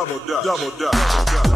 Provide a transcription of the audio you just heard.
Double dutch. Double dutch.